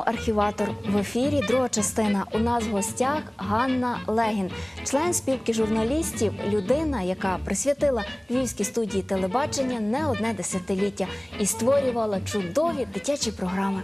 програму Архіватор в ефірі. Друга частина. У нас в гостях Ганна Легін, член спілки журналістів, людина, яка присвятила львівській студії телебачення не одне десятиліття і створювала чудові дитячі програми.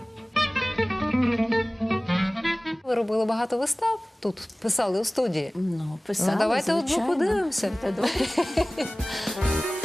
Ви робили багато вистав тут, писали у студії. Ну, писали, ну, давайте одну подивимося.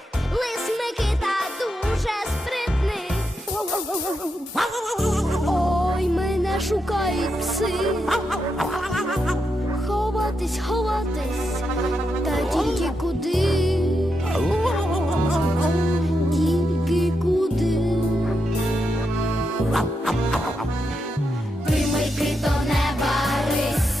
Примийки до неба рись,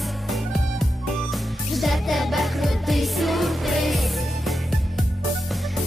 жде тебе крутий сюрприз,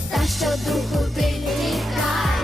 та що духу ти тікай.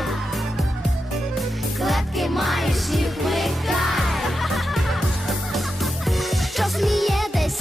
Маєш їх. Що смієтесь,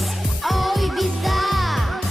ой, біда.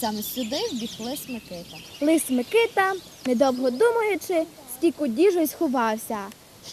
Саме сюди вбіг лис Микита. Лис Микита, недовго думаючи, стік у діжу й сховався.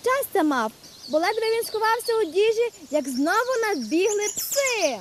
Щастя мав, бо ледве він сховався у діжі, як знову надбігли пси. Де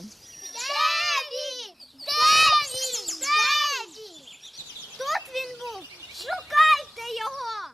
він? Де він? Де він? Тут він був. Шукайте його.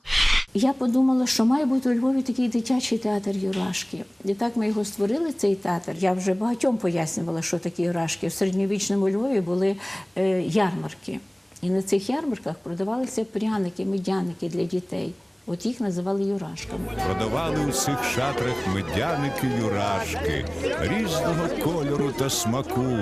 Я подумала, що має бути у Львові такий дитячий театр Юрашки. І так ми його створили, цей театр. Я вже багатьом пояснювала, що таке Юрашки. В середньовічному Львові були е, ярмарки. І на цих ярмарках продавалися пряники, медяники для дітей. От їх називали Юрашками. Продавали у цих шатрах медяники юрашки різного кольору та смаку,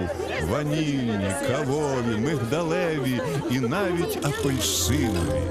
ванільні, кавові, мигдалеві і навіть апельсинові.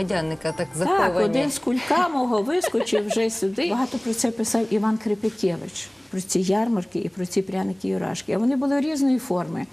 Медяника так Так, один з кулька мого вискочив вже сюди. Багато про це писав Іван Крипякевич. Про ці ярмарки і про ці пряники юрашки. А вони були різної форми.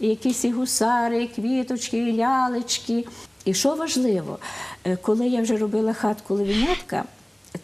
І якісь і гусари, і квіточки, і лялечки. І що важливо, е, коли я вже робила хатку Левінятка,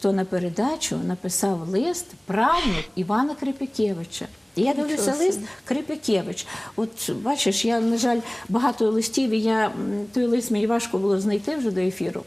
то на передачу написав лист правнук Івана Крипякевича. І я дивлюся лист Крипякевич. От бачиш, я, на жаль, багато листів, і я той лист мені важко було знайти вже до ефіру.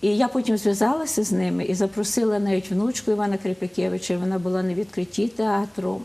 І я потім зв'язалася з ними і запросила навіть внучку Івана Крипякевича. Вона була на відкритті театру.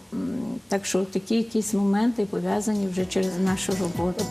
Так що такі якісь моменти пов'язані вже через нашу роботу.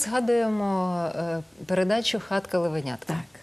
Згадуємо е, передачу Хатка Левенятка. Так,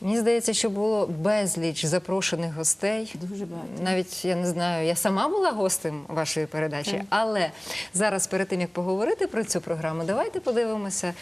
Мені здається, що було безліч запрошених гостей. дуже багато. Навіть я не знаю, я сама була гостем вашої передачі, але зараз, перед тим як поговорити про цю програму, давайте подивимося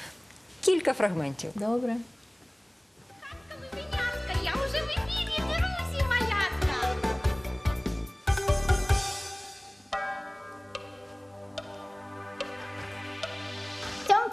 кілька фрагментів. Добре. Хатка уже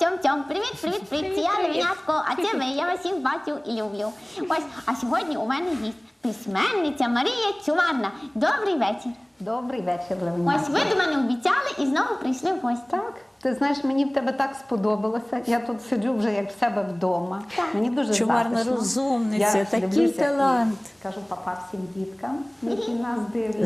Тьом, тьом, привіт, привіт, привіт. Це я Левінятко, а це ви. Я вас всіх бачу і люблю. Ось, а сьогодні у мене гість письменниця Марія Цюварна. Добрий вечір. Добрий вечір, Ось ви до мене обіцяли і знову прийшли в гості. Так, ти знаєш, мені в тебе так сподобалося. Я тут сиджу вже як в себе вдома. Мені дуже Чуварна розумниця, Я такий дивлюся і. Кажу папа всім діткам, які нас дивляться.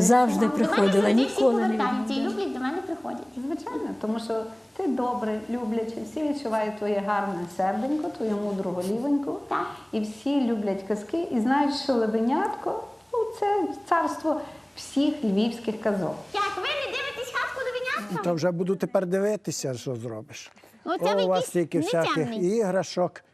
Завжди приходила, всі ніколи не повертаються і люблять до мене приходять. Звичайно, тому що Ти добрий, люблячий, всі відчувають твоє гарне серденько, твою мудру голівеньку. Так. І всі люблять казки і знають, що левенятко ну, це царство всіх львівських казок. Як ви не дивитесь хатку левенятка? То вже буду тепер дивитися, що зробиш. Ну, це ви О, у вас якийсь стільки всяких іграшок,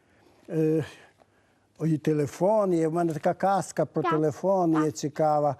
е, і телефон є. У мене така казка про Так, телефон є цікава,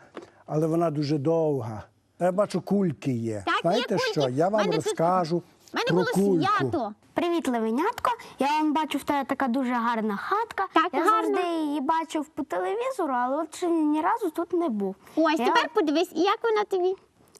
але вона дуже довга. Я бачу, кульки є. Так, є Знаєте кульки. що? Я вам Мене тут- розкажу У мене було кульку. свято. Привіт, Левенятко. Я вам бачу, в тебе така дуже гарна хатка. Так, я гарна. завжди її бачив по телевізору, але от ще ні разу тут не був. Ось Я- тепер подивись, і як вона тобі.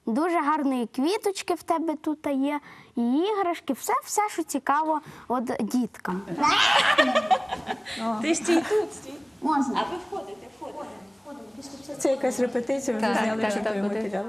Дуже гарні квіточки в тебе тут є, і іграшки, все, все, що цікаво от діткам. Ти стій тут, стій. Можна. Це якась репетиція, ви Так, зняли так, чи так, той буде. матеріал.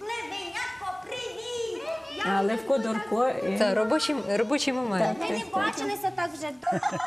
Левенятко, привіт! А Левко Дорко. і- Це робочий, робочий момент. Ми не бачилися так вже довго.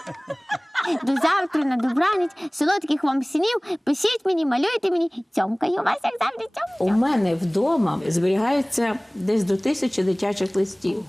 До завтра на добраніч, солодких вам снів, пишіть мені, малюйте мені, цьомкаю вас, як завжди цьом. У мене вдома зберігається десь до тисячі дитячих листів.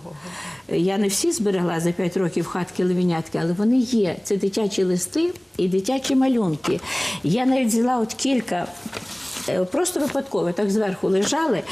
Я не всі зберегла за 5 років хатки левінятки, але вони є. Це дитячі листи і дитячі малюнки. Я навіть взяла от кілька. Е, Просто випадково так зверху лежали,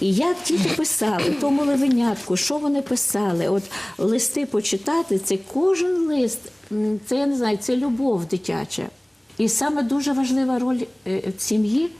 і як діти писали, тому левенятку, що вони писали. От листи почитати, це кожен лист, це я не знаю, це любов дитяча. І саме дуже важлива роль е, сім'ї е,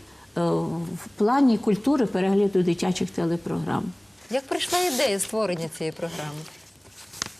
в плані культури перегляду дитячих телепрограм. Як прийшла ідея створення цієї програми?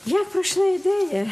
Як пройшла ідея?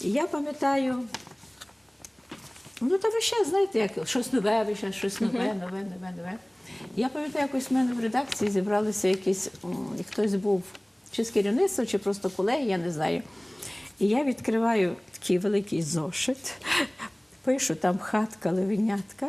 Я пам'ятаю, ну та ви ще знаєте, як щось нове, ви ще щось нове, нове, нове, нове. Я пам'ятаю, якось в мене в редакції зібралися якісь, м, хтось був чи з керівництва, чи просто колеги, я не знаю. І я відкриваю такий великий зошит, пишу там хатка, левенятка,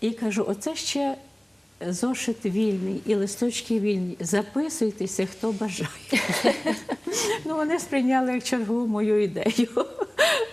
і кажу: оце ще зошит вільний і листочки вільні. Записуйтеся, хто бажає. ну, вони сприйняли як чергову мою ідею.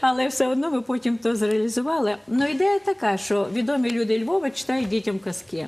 Але все одно ми потім то зреалізували. Ну, ідея така, що відомі люди Львова читають дітям казки.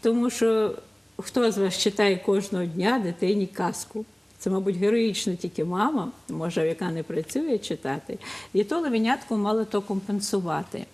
Тому що хто з вас читає кожного дня дитині казку? Це, мабуть, героїчно тільки мама, може, яка не працює читати. І то левенятко мало то компенсувати.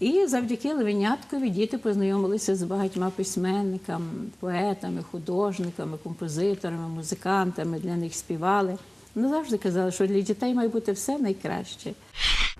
І завдяки Левеняткові діти познайомилися з багатьма письменниками, поетами, художниками, композиторами, музикантами, для них співали. Ну, завжди казали, що для дітей має бути все найкраще.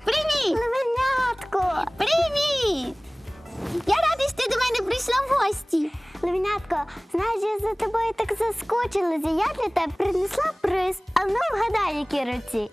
Привіт! Левенятко! Привіт! Я рада, що ти до мене прийшла в гості. Левенятко, знаєш, я за тобою так заскочилася. Я для тебе принесла приз, а ну вгадай, які руці.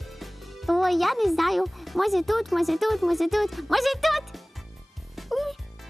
Ой, я не знаю. Може тут, може тут, може тут, може тут.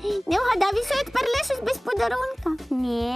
Ні. Не вгадав, і що я тепер лишусь без подарунка. Ні.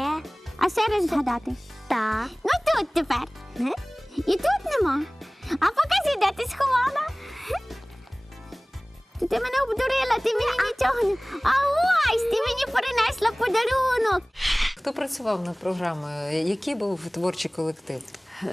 А ще раз згадати. Так. Ну тут тепер. І тут нема. А покажи, де ти сховала. Ти мене обдурила, ти мені нічого не. А ось ти мені принесла подарунок. Хто працював над програмою? Який був творчий колектив?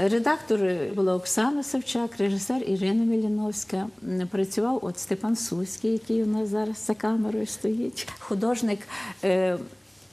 Редактор була Оксана Савчак, режисер Ірина Міліновська. Працював от Степан Суський, який у нас зараз за камерою стоїть. Художник е,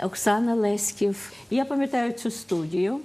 Оксана Леськів. Я пам'ятаю цю студію,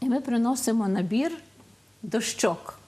і ми приносимо набір дощок.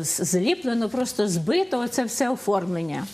Зліплено, просто збито оце все оформлення.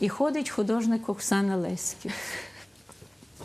І ходить художник Оксана Леськів.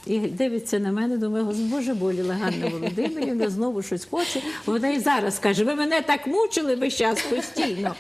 І дивиться на мене, думає, боже болі, Ганна Володимирівна знову щось хоче. Вона і зараз каже, ви мене так мучили весь час постійно.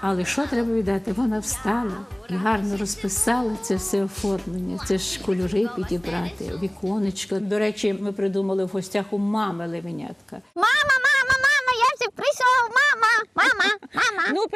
Але що треба віддати? Вона встала і гарно розписала це все оформлення. Це ж кольори підібрати, віконечко. До речі, ми придумали в гостях у мами Левенятка. Мама, мама, я вже прийшов. Мама, мама, мама. Ну,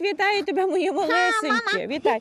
привіт, привіт, вітаю тебе, моє малесеньке. Вітай.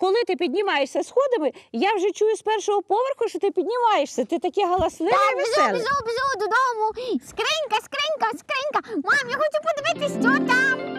Коли ти піднімаєшся сходами, я вже чую з першого поверху, що ти піднімаєшся. Ти таке галасливе Так, біжу, веселе. біжу, біжу додому. Скринька, скринька, скринька. Мам, я хочу подивитись, що там.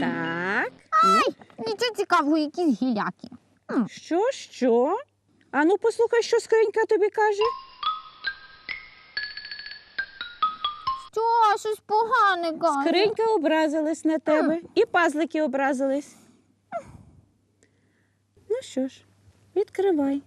Так. Ай, нічого цікавого, якісь гіляки. Що, що? А ну послухай, що скринька тобі каже. Що, щось погане каже. Скринька образилась на тебе, і пазлики образились. Ну що ж, відкривай.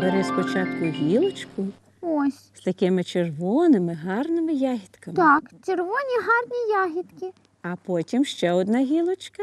Бери спочатку гілочку, Ось. з такими червоними гарними ягідками. Так, червоні гарні ягідки. А потім ще одна гілочка.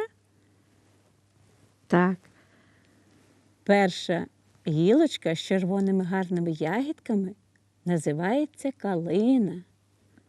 Так. Перша гілочка з червоними гарними ягідками називається калина.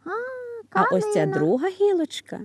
А, А ось ця друга гілочка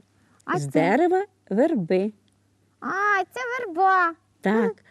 А з це? дерева верби. А, це верба. Так.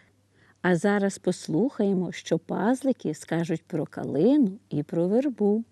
А зараз послухаємо, що пазлики скажуть про калину і про вербу.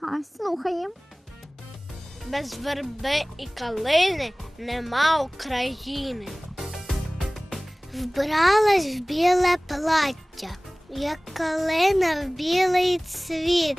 А, слухаємо. Без верби і калини нема України. Вбралась в біле плаття, як калина в білий цвіт.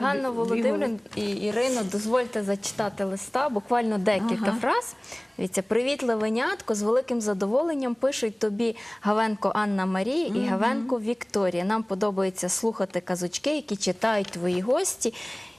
Ганна Володимирівна і Ірино, дозвольте зачитати листа, буквально декілька Ага. фраз. Дивіться, привіт, Левенятко, з великим задоволенням пишуть тобі Гавенко Анна Марія і Гавенко Вікторія. Нам подобається слухати казочки, які читають твої гості.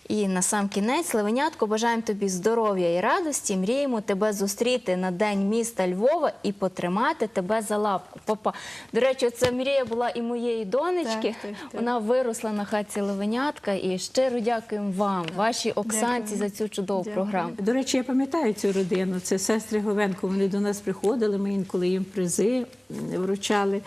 І на сам кінець, Левенятко, бажаємо тобі здоров'я і радості. Мріємо тебе зустріти на день міста Львова і потримати тебе за лапку. Попа, до речі, це мрія була і моєї донечки. Так, так, так. Вона виросла на хаті Левенятка. І щиро дякуємо вам, вашій Оксанці, за цю чудову програму. До речі, я пам'ятаю цю родину. Це сестри Говенко. Вони до нас приходили. Ми інколи їм призи вручали.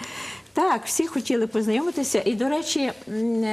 Так, всі хотіли познайомитися. І, до речі,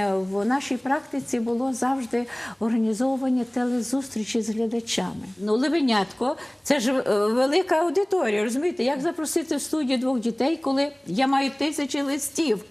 в нашій практиці було завжди організовування телезустрічі з глядачами. Ну, Левенятко, це ж е, велика аудиторія. Розумієте, як запросити в студію двох дітей, коли я маю тисячі листів.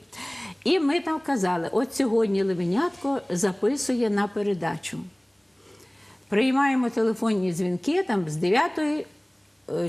І ми там казали: от сьогодні Левенятко записує на передачу. Приймаємо телефонні дзвінки там з 9 е,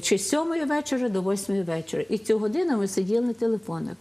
чи з 7 вечора до 8 вечора. І цю годину ми сиділи на телефонах.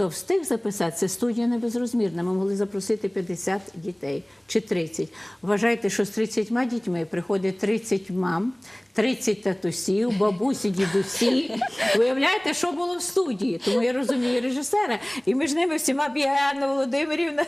Хто встиг записатися, студія не безрозмірна. Ми могли запросити 50 дітей чи 30. Вважайте, що з 30 дітьми приходить 30 мам, 30 татусів, бабусі, дідусі. Виявляєте, що було в студії? Тому я розумію режисера. І між ними всіма бігає Анна Володимирівна.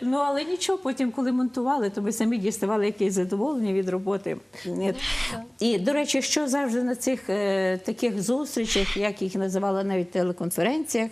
Ну але нічого, потім, коли монтували, то ми самі діставали якесь задоволення від роботи. І, до речі, що завжди на цих е, таких зустрічах, як їх називала навіть телеконференціях,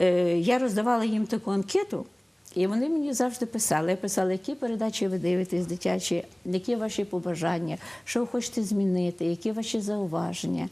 е, я роздавала їм таку анкету. І вони мені завжди писали. Я писала, які передачі ви дивитесь дитячі, які ваші побажання, що ви хочете змінити, які ваші зауваження.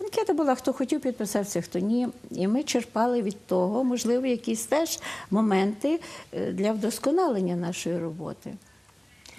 Анкета була, хто хотів, підписався, хто ні. І ми черпали від того, можливо, якісь теж моменти е, для вдосконалення нашої роботи.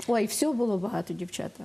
Ой, всього було багато, дівчата.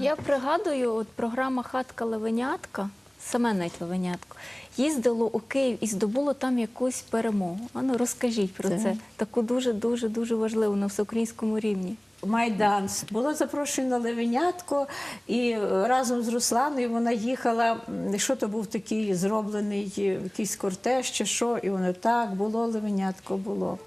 Я пригадую, от програма Хатка Левенятка, саме навіть Левенятко, їздило у Київ і здобуло там якусь перемогу. Ану, розкажіть про Це- це. Таку дуже дуже дуже важливу на всеукраїнському рівні. Майдан було запрошено Левенятко, і е, разом з Русланою вона їхала. Що то був такий зроблений е, якийсь кортеж чи що, і воно так було Левенятко було.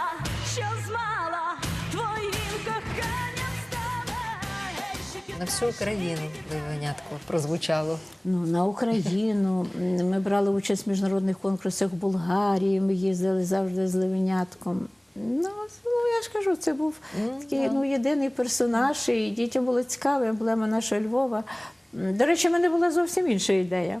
Всю Україну Левенятко прозвучало. Ну, на Україну. Ми брали участь в міжнародних конкурсах в Болгарії, ми їздили завжди з Левенятком. Ну, ну, я ж кажу, це був такий ну, єдиний персонаж, і дітям було цікаво, емблема нашого Львова. До речі, в мене була зовсім інша ідея.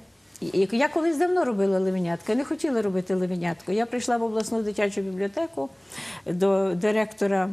Я колись давно робила левенятка, не хотіла робити левенятку. Я прийшла в обласну дитячу бібліотеку до директора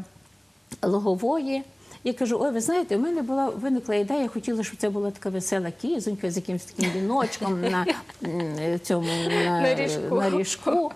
Логової. І кажу, ой, ви знаєте, у мене була виникла ідея, я хотіла, щоб це була така весела кізонька з якимось таким віночком на цьому на, На ріжку. на ріжку.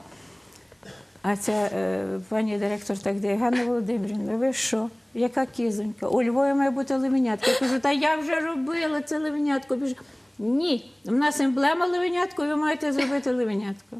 А ця е, пані директор так дає, Ганна Володимирівна, ви що? Яка кізонька? У Львові має бути левенятка. Я кажу, та я вже робила це левенятко. Біж- Ні, в нас емблема левенятко, ви маєте зробити левенятко.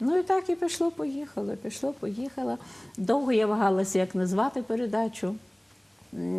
Ну і так і пішло, поїхало, пішло, поїхало. Довго я вагалася, як назвати передачу.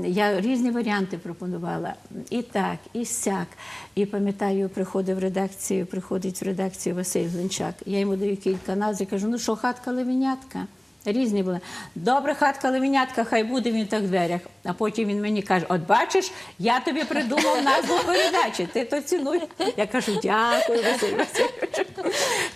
Я різні варіанти пропонувала. І так, і сяк. І пам'ятаю, приходив в редакцію, приходить в редакцію Василь Глинчак. Я йому даю кілька назв і кажу: ну що, хатка левенятка? Різні були. Добре, хатка левінятка, хай буде він в дверях. А потім він мені каже: От бачиш, я тобі придумав назву передачі, ти то цінуй. Я кажу, дякую, Василь Васильович.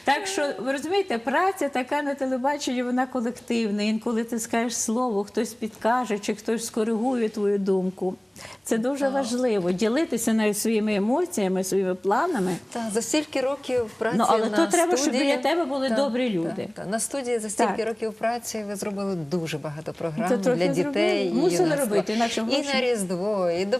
Так що, ви розумієте, праця така на телебаченні, вона колективна. Інколи ти скажеш слово, хтось підкаже, чи хтось скоригує твою думку. Це дуже важливо ділитися навіть своїми емоціями, своїми планами. Та за стільки років праці Ну, але на то треба, щоб студії- біля тебе були Та, добрі люди. та. На студії за стільки Так. років праці ви зробили дуже багато програм для дітей. і Мусили робити, інакше і на Різдво, і до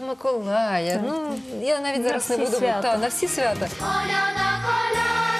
Миколая. Ну я навіть На зараз не буду свята. Та, на всі свята. Коляда, колядка,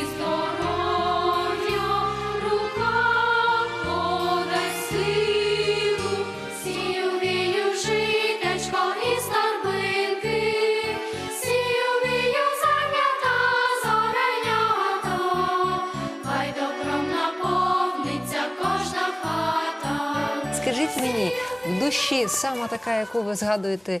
сама така, яку ви згадуєте,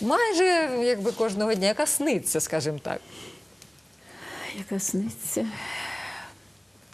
майже якби кожного дня, яка сниться, скажімо так. Яка сниться.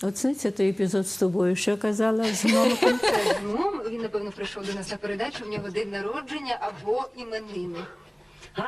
От сниться той епізод з тобою, що я казала з гномиком. Ну, він, напевно, прийшов до нас на передачу, в нього день народження або іменини. А?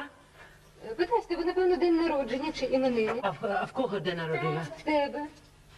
Питайте, ви, напевно, день народження чи іменини? А в, а в кого день народження? В тебе.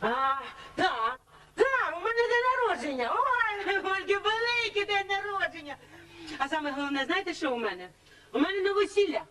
А, так, так, у мене день народження. Ой, Ольги, великий день народження. А саме головне, знаєте, що у мене? У мене новосілля.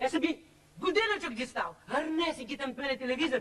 Я собі будиночок дістав. Гарнесенький там перед телевізор.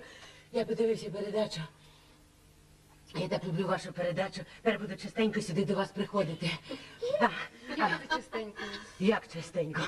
Я подивився передачу. Я так люблю вашу передачу. Тепер буду частенько сюди до вас приходити. А, частенько? як частенько?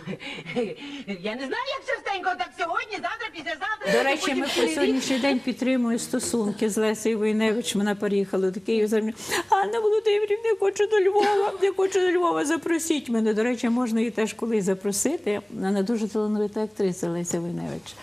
Я не знаю, як частенько, так сьогодні, завтра, післязавтра. До речі, ми по сьогоднішній день підтримуємо стосунки з Лесею Войневич. Вона переїхала до Києва. Зараз мені, Анна Володимирівна, я хочу до Львова, я хочу до Львова, запросіть мене. До речі, можна її теж колись запросити. Вона дуже талановита актриса Леся Войневич.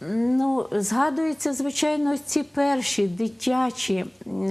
Ну, згадуються, звичайно, ці перші дитячі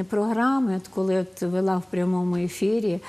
програми, от коли от вела в прямому ефірі,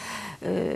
е,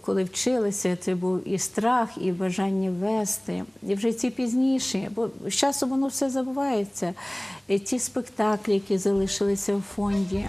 коли вчилися, це був і страх, і бажання вести. І вже ці пізніші, бо з часом воно все забувається. І ті спектаклі, які залишилися в фонді.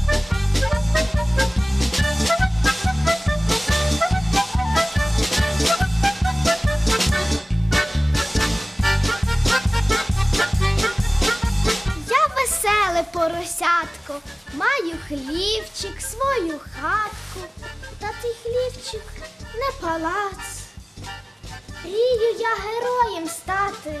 Героєм стати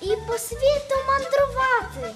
і по світу мандрувати.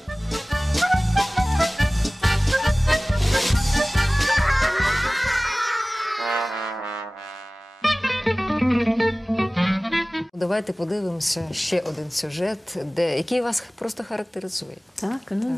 Давайте подивимося ще один сюжет, де, який вас просто характеризує. Так, ну.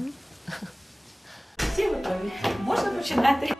Всі готові. Можна починати.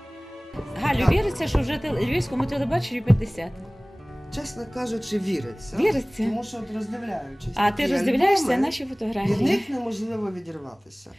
Галю, віриться, що вже теле- львівському телебаченню 50. Чесно кажучи, віриться. Віриться? Тому що от роздивляючись. А ти роздивляєшся альбоми, наші фотографії? Від них неможливо відірватися.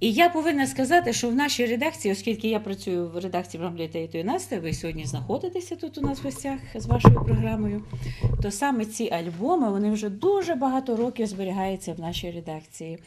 І я повинна сказати, що в нашій редакції, оскільки я працюю в редакції програми «Дітей та юнацтва», ви сьогодні знаходитеся тут у нас в гостях з вашою програмою, то саме ці альбоми вони вже дуже багато років зберігаються в нашій редакції.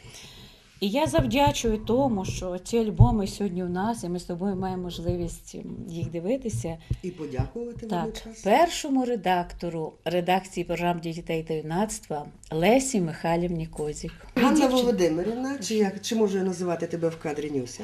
І я завдячую тому, що ці альбоми сьогодні у нас, і ми з тобою маємо можливість їх дивитися. І подякувати Так, першому редактору редакції програм для дітей та юнацтва Лесі Михайлівні Козік. Ганна Володимирівна, чи як чи можу я називати тебе в кадрі Нюся?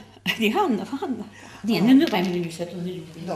Ганна, Ганна. Ні, не називай мене Люся, то не люблю.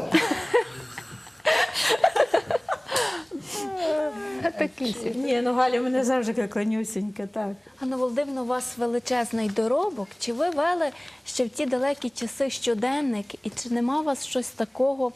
Добре. Ні, ну Галя мене завжди як Нюсенька, так. Анна Володимирівна, у вас величезний доробок. Чи ви вели ще в ті далекі часи щоденник? І чи нема у вас щось такого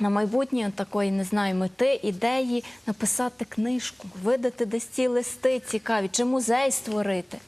на майбутнє, такої, не знаю, мети, ідеї написати книжку, видати десь ці листи цікаві, чи музей створити?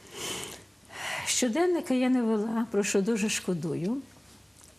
Щоденника я не вела, про що дуже шкодую.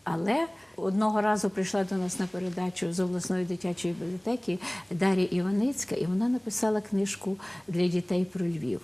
Але одного разу прийшла до нас на передачу з обласної дитячої бібліотеки Дар'я Іваницька, і вона написала книжку для дітей про Львів.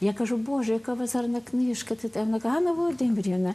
Я кажу, Боже, яка у книжка. Ти каже, Ганна Володимирівна,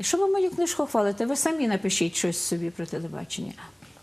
що ви мою книжку хвалите? Ви самі напишіть щось собі про телебачення.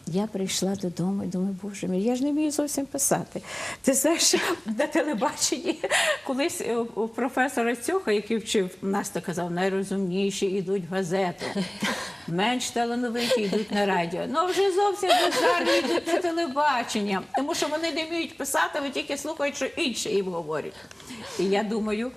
Я прийшла додому і думаю, боже мій, я ж не вмію зовсім писати. Ти знаєш, на телебаченні колись е, у професора Цьоха, який вчив нас, то казав, найрозумніші йдуть в газету, менш талановиті йдуть на радіо. Ну вже зовсім бездарні йдуть на телебачення, тому що вони не вміють писати, ви тільки слухають, що інші їм говорять. І я думаю,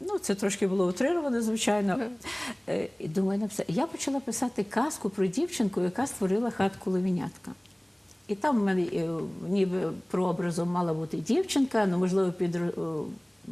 Ну, це трошки було утрировано, звичайно. Е, І думаю, написати. Я почала писати казку про дівчинку, яка створила хатку левінятка. І там в мене е, ніби прообразом мала бути дівчинка, ну можливо, під е,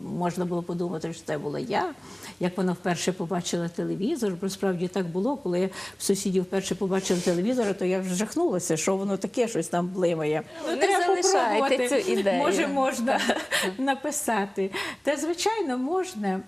можна було подумати, що це була я. Як вона вперше побачила телевізор, бо справді так було, коли я в сусідів вперше побачила телевізор, то я вже жахнулася, що воно таке, щось там блимає. Не треба залишайте попробувати. цю ідею. Може, можна написати. Та, звичайно, можна.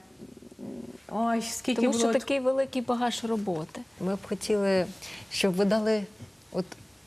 Ой, скільки Тому було що такий великий багаж роботи. Ми б хотіли, щоб ви дали от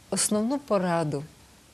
основну пораду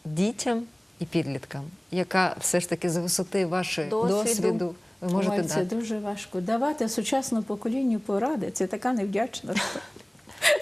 дітям і підліткам, яка все ж таки з висоти вашого Досвіду. досвіду, ви можете Ой, це дати. дуже важко. Давати сучасному поколінню поради це така невдячна.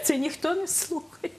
Це ніхто не слухає.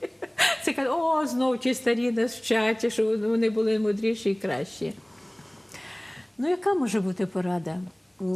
Це каже, о, знову ті старі нас вчать, що вони були мудріші і кращі. Ну, яка може бути порада?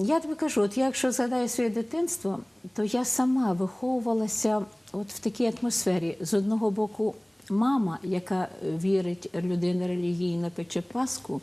Я тобі кажу, от я якщо згадаю своє дитинство, то я сама виховувалася от в такій атмосфері. З одного боку, мама, яка вірить людина релігійна, пече Пасху,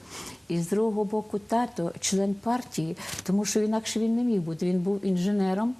і з другого боку, тато, член партії, тому що інакше він не міг бути. Він був інженером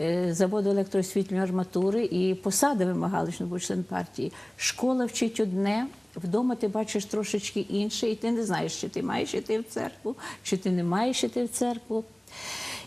е, заводу електроосвітлення арматури, і посади вимагали, що він був член партії. Школа вчить одне. Вдома ти бачиш трошечки інше, і ти не знаєш, чи ти маєш іти в церкву, чи ти не маєш іти в церкву.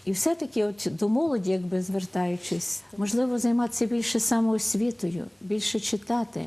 І все-таки от до молоді, якби звертаючись, можливо, займатися більше самоосвітою, більше читати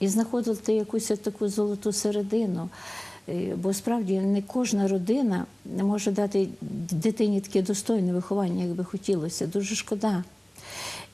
і знаходити якусь таку золоту середину. Е, Бо справді не кожна родина може дати дитині таке достойне виховання, як би хотілося. Дуже шкода.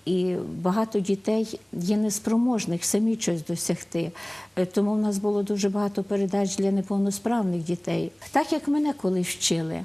І багато дітей є неспроможних самі щось досягти. Е, Тому в нас було дуже багато передач для неповносправних дітей. Так як мене колись вчили,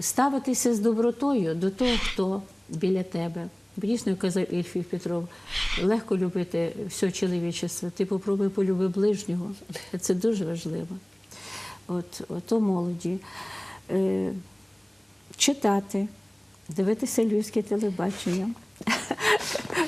ставитися з добротою до того, хто біля тебе. Бо Дійсно, казав Ільфів Петров, легко любити все чоловічество. Ти попробуй полюби ближнього. Це дуже важливо. От, от молоді. Е, читати, дивитися львівське телебачення.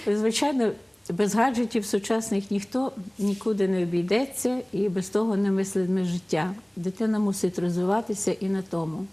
Звичайно, без гаджетів сучасних ніхто нікуди не обійдеться і без того не мислиме життя. Дитина мусить розвиватися і на тому.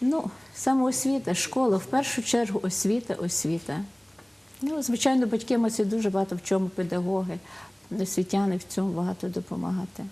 Ну, самоосвіта, школа, в першу чергу освіта, освіта. Ну, звичайно, батьки мусять дуже багато в чому педагоги, освітяни в цьому багато допомагати.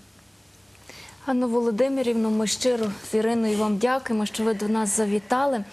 Анну Володимирівну, ми щиро з Іриною вам дякуємо, що ви до нас завітали.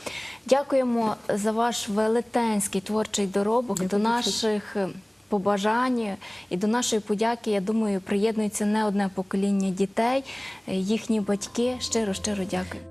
Дякуємо за ваш велетенський творчий доробок, до наших е, побажань і до нашої подяки. Я думаю, приєднується не одне покоління дітей, е, їхні батьки. Щиро, щиро дякую.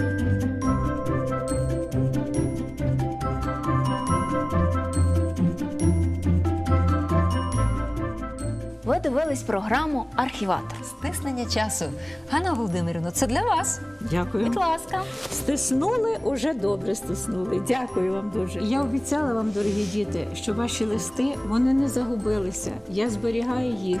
Дивились програму Архіватор. Стиснення часу. Ганна Володимирівна, це для вас. Дякую. Будь ласка. Стиснули, уже добре стиснули. Дякую вам дуже. Я обіцяла вам, дорогі діти, що ваші листи вони не загубилися. Я зберігаю їх,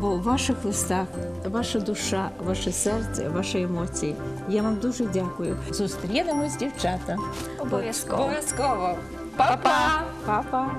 бо в ваших листах ваша душа, ваше серце, ваші емоції. Я вам дуже дякую. Зустрінемось, дівчата. Обов'язково. Обов'язково. Па-па! Па-па!